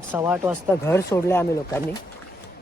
आठ सव्वा आठ वाजता घर सोडलं आम्ही लोकांनी.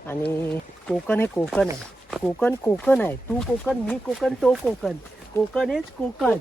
आणि कोकण हे कोकण आहे. कोकण कोकण आहे. तू कोकण मी कोकण तो कोकण. कोकण हेच कोकण.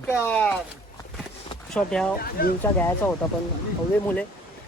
शॉट ह्या व्ह्यूचा घ्यायचा होता पण हवे मुले.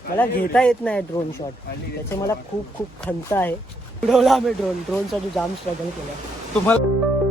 मला घेता येत नाही ड्रोन शॉट त्याचे मला खूप खूप खंत आहे. उडवला आम्ही ड्रोन ड्रोनसाठी जाम स्ट्रगल केलं. तुम्हाला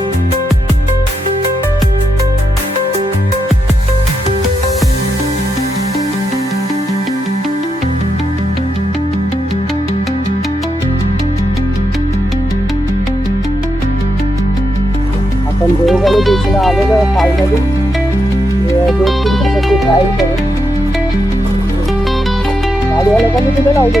कुठे लावली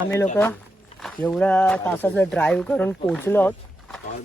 आम्ही लोक एवढ्या तासाचं ड्राईव्ह करून पोचलो आहोत.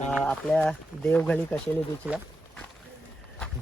आपल्या देवगली कशेली बीचला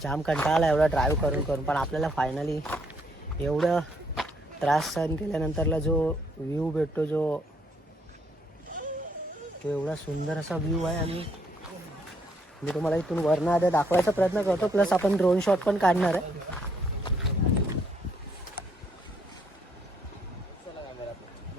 जाम कंटाळा एवढा ड्राईव्ह करून करून पण आपल्याला फायनली एवढं त्रास सहन केल्यानंतरला जो व्ह्यू भेटतो जो तो एवढा सुंदर असा व्ह्यू आहे आणि मी तुम्हाला इथून वरनं आधी दाखवायचा प्रयत्न करतो. प्लस आपण ड्रोन शॉट पण काढणार आहे.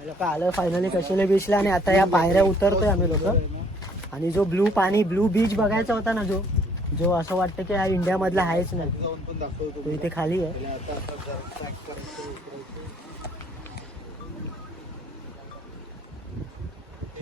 लोक आलं फायनली कशेले बीचला आणि आता या पायऱ्या उतरतोय आम्ही लोक. आणि जो ब्लू पाणी ब्लू बीच बघायचा होता ना जो जो असं वाटतं की हा इंडियामधला आहेच नाही. तो इथे खाली आहे.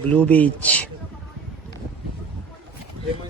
Blue beach.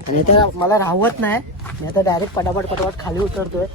आणि आता मला राहवत नाही. मी आता डायरेक्ट पटापट पटापट खाली उतरतोय.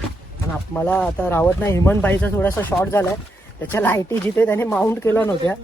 आणि आप- मला आता राहत नाही. हेमंतभाईचा थोडासा शॉर्ट झालाय. त्याच्या लाईटी जिथे त्याने माउंट केल्या नव्हत्या.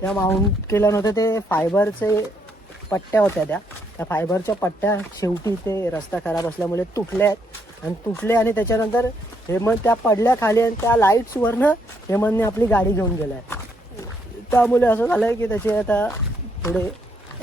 त्या माउंट केल्या नव्हत्या ते फायबरचे पट्ट्या होत्या त्या. त्या फायबरच्या पट्ट्या शेवटी ते रस्ता खराब असल्यामुळे तुटल्या आहेत. आणि तुटले आणि त्याच्यानंतर हेमंत त्या पडल्या खाली आणि त्या लाईट्सवरनं हेमंतने आपली गाडी घेऊन गेलाय. त्यामुळे असं झालं आहे की त्याचे आता थोडे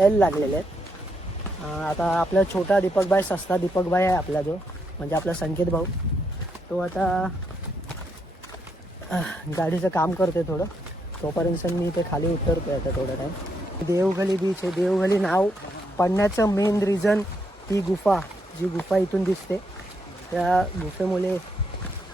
एल लागलेले आहेत. आता आपला छोटा दीपकबाई सस्ता दीपकबाई आहे आपला जो म्हणजे आपला संकेत भाऊ. तो आता गाडीचं काम करते थोडं. तोपर्यंत मी ते खाली उतरतोय आता थोडा टाईम देवगली बीच आहे. देवगली नाव पडण्याचं मेन रिझन ती गुफा जी गुफा इथून दिसते. त्या गुफेमुळे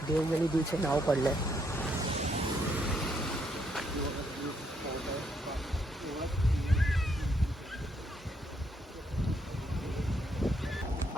देवगली बीच हे नाव पडलं आहे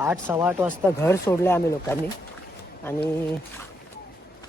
आठ सव्वा आठ वाजता घर सोडलं आम्ही लोकांनी. आणि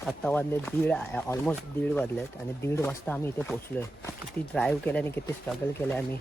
आत्ता वाजले दीड ऑलमोस्ट दीड वाजलेत. आणि दीड वाजता आम्ही इथे पोचलो आहे किती ड्राईव्ह केल्याने किती स्ट्रगल केलं आहे आम्ही.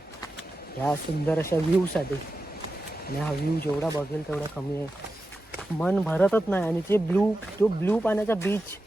ह्या सुंदर अशा व्ह्यूसाठी आणि हा व्ह्यू जेवढा बघेल तेवढा कमी आहे. मन भरतच नाही. आणि ते ब्लू जो ब्लू पाण्याचा बीच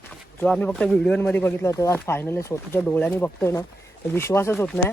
जो आम्ही फक्त व्हिडिओमध्ये बघितला होता आज फायनली स्वतःच्या डोळ्यांनी बघतोय ना तर विश्वासच होत नाही.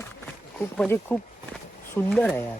खूप म्हणजे खूप सुंदर आहे यार.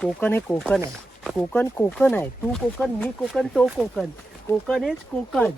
कोकण हे कोकण आहे. कोकण कोकण आहे. तू कोकण मी कोकण तो कोकण. कोकण हेच कोकण.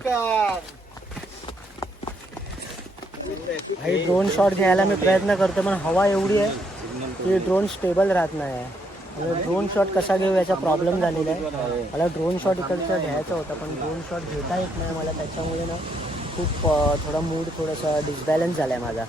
काही ड्रोन शॉट घ्यायला मी प्रयत्न करतो पण हवा एवढी आहे. की ड्रोन स्टेबल राहत नाही. आहे ड्रोन शॉट कसा घेऊ याचा प्रॉब्लेम झालेला आहे. मला ड्रोन शॉट इकडचा घ्यायचा होता पण ड्रोन शॉट घेता येत नाही मला. त्याच्यामुळे ना खूप थोडा मूड थोडासा डिसबॅलन्स झाला आहे माझा.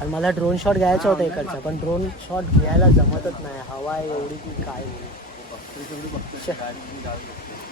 आणि मला ड्रोन शॉट घ्यायचा होता इकडचा पण ड्रोन शॉट घ्यायला जमतच नाही. हवा आहे एवढी की काय?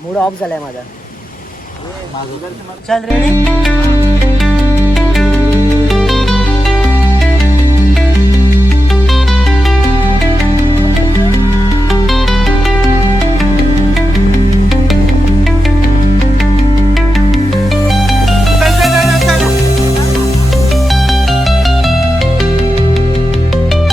मूड ऑफ झाला आहे माझा. चल रेडी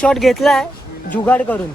शॉट घेतलाय जुगाड करून.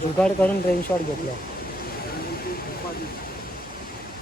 जुगाड करून ड्रोन शॉट घेतलाय.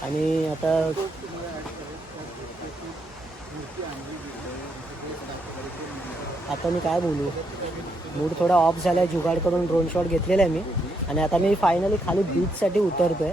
आणि आता आता मी काय बोलू? मूड थोडा ऑफ झाला आहे जुगाड करून ड्रोन शॉट घेतलेला आहे मी. आणि आता मी फायनली खाली बीचसाठी उतरतोय.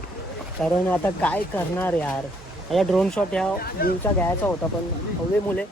कारण आता काय करणार यार? या ड्रोन शॉट ह्या व्ह्यूचा घ्यायचा होता पण हवे मुले.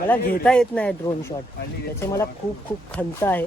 मला घेता येत नाही ड्रोन शॉट त्याचे मला खूप खूप खंत आहे.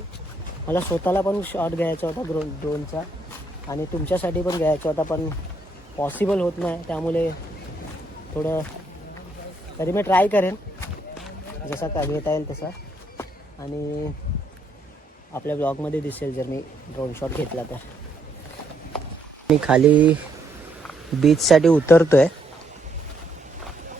मला स्वतःला पण शॉट घ्यायचा होता ड्रोन ड्रोनचा आणि तुमच्यासाठी पण घ्यायचा होता पण पॉसिबल होत नाही. त्यामुळे थोडं तरी मी ट्राय करेन. जसा का घेता येईल तसा. आणि आपल्या ब्लॉगमध्ये दिसेल जर मी ड्रोन शॉट घेतला तर. मी खाली बीचसाठी उतरतो आहे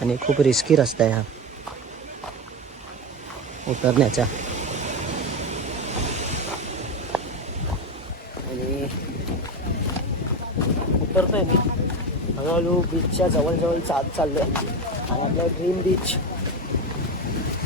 आणि खूप रिस्की रस्ता आहे हा. उतरण्याचा. आणि उतरतोय मी. हळूहळू बीचच्या जवळजवळ चालत चाललोय. आणि आपलं ड्रीम बीच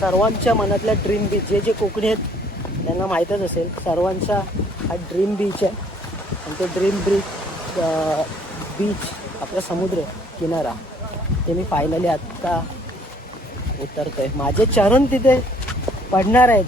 सर्वांच्या मनातल्या ड्रीम बीच जे जे कोकणी आहेत त्यांना माहीतच असेल. सर्वांचा हा ड्रीम बीच आहे. आणि ते ड्रीम बीच बीच आपला समुद्र किनारा. ते मी फायनली आत्ता उतरतोय. माझे चरण तिथे पडणार आहेत.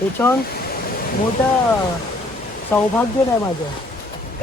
त्याच्याहून मोठं सौभाग्य नाही माझं.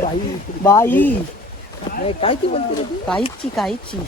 बाई बाई. काय ती बोलते? काहीची काहीची.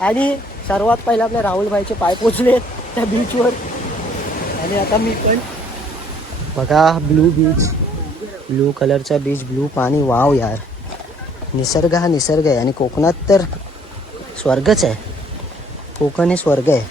आणि सर्वात पहिले आपल्या राहुलभाईचे पाय पोचले त्या बीचवर आणि आता मी पण. बघा ब्लू बीच ब्लू कलरचा बीच ब्लू पाणी. वाव यार. निसर्ग हा निसर्ग आहे आणि कोकणात तर स्वर्गच आहे. कोकण हे स्वर्ग आहे.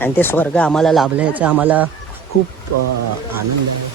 आणि ते स्वर्ग आम्हाला लाभलं याचा आम्हाला खूप आनंद आहे.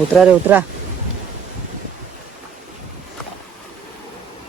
उतरा रे उतरा.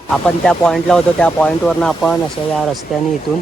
आपण त्या पॉईंटला होतो. त्या पॉईंटवरनं आपण असं या रस्त्याने इथून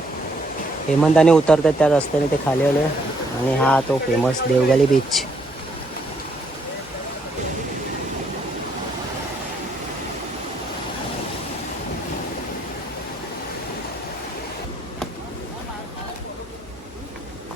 हेमंताने उतरतात त्या रस्त्याने ते खाली आले आणि हा तो फेमस देवगाली बीच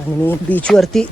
आणि मी बीचवरती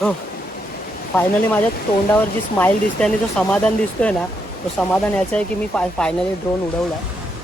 हो फायनली माझ्या तोंडावर जी स्माईल दिसते आणि जो समाधान दिसतोय ना तो समाधान याचं आहे की मी फाय फायनली ड्रोन उडवला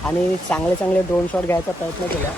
आणि चांगले चांगले ड्रोन शॉट घ्यायचा प्रयत्न केला.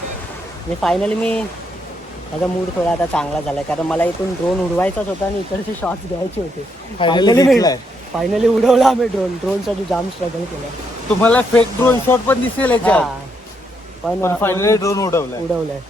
आणि फायनली मी माझा मूड थोडा आता चांगला झाला आहे कारण मला इथून ड्रोन उडवायचाच होता आणि इकडचे शॉट्स घ्यायचे होते. Finally मी घेतलाय. फायनली उडवला आम्ही ड्रोन ड्रोनसाठी जाम स्ट्रगल केला. तुम्हाला फेक ड्रोन शॉट पण दिसेल हा. पण फायनली ड्रोन उडवलाय. उडवलंय.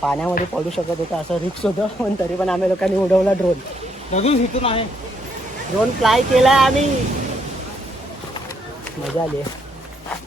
पाण्यामध्ये पडू शकत होतं असं रिक्स होतं पण तरी पण आम्ही लोकांनी उडवला ड्रोन इथून आहे. ड्रोन फ्लाय केलाय आम्ही. मजा आली.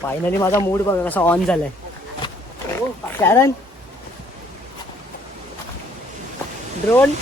फायनली माझा मूड बघा कसा ऑन झालाय. कारण ड्रोन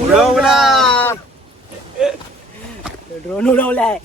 उडवला! ड्रोन उडवलाय.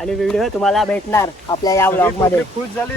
आणि व्हिडिओ तुम्हाला भेटणार आपल्या या ब्लॉगमध्ये. खुश झाली.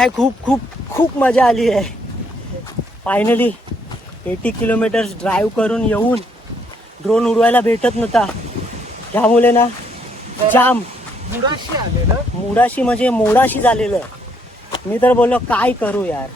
बाहेर खूप खूप खूप मजा आली आहे. फायनली एटी किलोमीटर्स ड्राईव्ह करून येऊन ड्रोन उडवायला भेटत नव्हता. त्यामुळे ना जाम मुडाशी आलेलं? मुडाशी म्हणजे मोडाशी झालेलं. मी तर बोललो काय करू यार?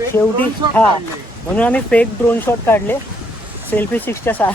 शेवटी हा म्हणून आम्ही फेक ड्रोन शॉट काढले. सेल्फी सिक्सच्या सा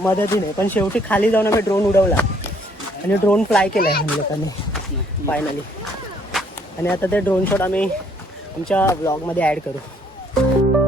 मदतीने. पण शेवटी खाली जाऊन आम्ही ड्रोन उडवला. आणि ड्रोन फ्लाय केलाय आम्ही लोकांनी. फायनली आणि आता ते ड्रोन शॉट आम्ही आमच्या ब्लॉगमध्ये ॲड करू.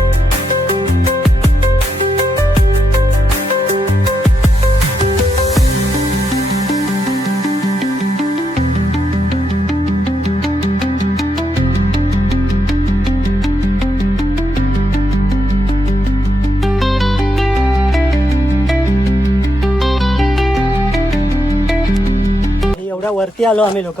एवढ्या वरती आलो आम्ही लोक.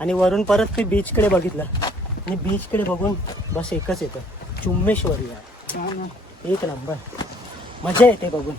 आणि वरून परत ते बीचकडे बघितलं. आणि बीचकडे बघून बस एकच येतं. चुम्मेश्वरी यार. एक नंबर मजा येते बघून.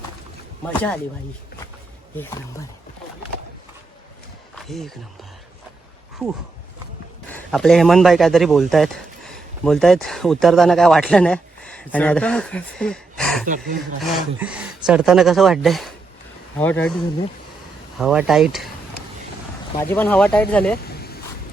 मजा आली भाई एक नंबर एक नंबर हू आपले हेमंत भाई काहीतरी बोलतायत. बोलतायत उतरताना काय वाटलं नाही. आणि आता चढताना कसं वाटतंय? हवा टाईट झाली. हवा टाईट माझी पण हवा टाईट झाली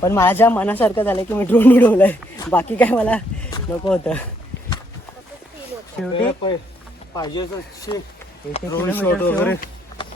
पण माझ्या मनासारखं झालं की मी ड्रोन उडवलंय. बाकी काय मला नको होतं. शेवटी पाहिजे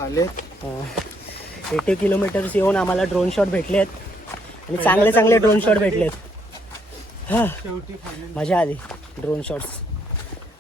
आले. एटी किलोमीटर्स येऊन आम्हाला ड्रोन शॉट भेटलेत. आणि चांगले चांगले ड्रोन शॉट भेटलेत. हा. मजा आली ड्रोन शॉट्स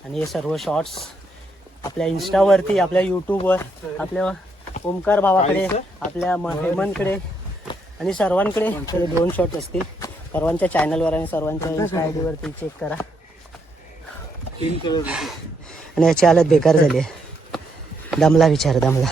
आणि हे सर्व शॉट्स आपल्या इन्स्टावरती आपल्या यूट्यूबवर आपल्या ओमकार भावाकडे आपल्या हेमंतकडे आणि सर्वांकडे ड्रोन शॉट असतील. सर्वांच्या चॅनलवर आणि सर्वांच्या इन्स्टा आय डीवरती चेक करा. आणि याची हालत बेकार झाली आहे. दमला विचार दमला.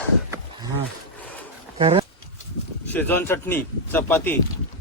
शेजवान चटणी चपाती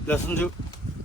लसूण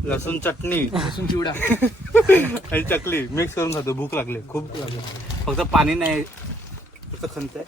लसूण चटणी. लसूण चिवडा. आणि चकली. मिक्स करून खातो. भूक लागली. खूप लागली. फक्त पाणी नाही. फक्त खंत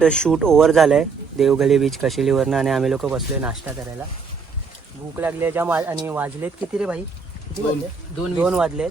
तर शूट ओव्हर झालंय. देवगली बीच कशिलीवरनं आणि आम्ही लोक बसलोय नाश्ता करायला. भूक लागली वा- आणि वाजलेत किती रे भाई? दोन. दोन वाजलेत.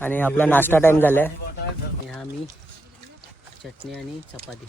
आणि आपला नाश्ता टाइम झालाय. आणि हा मी चटणी आणि चपाती.